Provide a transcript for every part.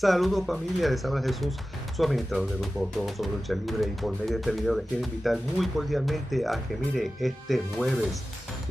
Saludos familia, les habla Jesús, su administrador del grupo Todo sobre Lucha Libre. Y por medio de este video les quiero invitar muy cordialmente a que miren este jueves,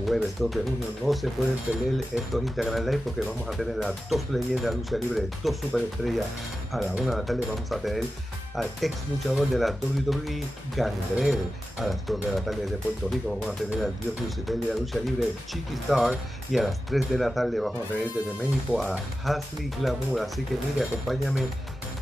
jueves 2 de junio, no se pueden perder estos Instagram Live porque vamos a tener a dos leyendas lucha libre, dos superestrellas. A la una de la tarde vamos a tener al ex luchador de la WWE, Gangrel. A las 2 de la tarde de Puerto Rico vamos a tener al dios musical de la lucha libre, Chiqui Star. Y a las 3 de la tarde vamos a tener desde México a Hasley Glamour. Así que mire, acompáñame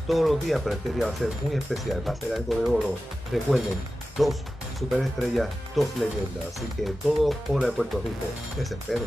todos los días, pero este día va a ser muy especial, va a ser algo de oro. Recuerden, dos superestrellas, dos leyendas. Así que todo hora de Puerto Rico. Les espero.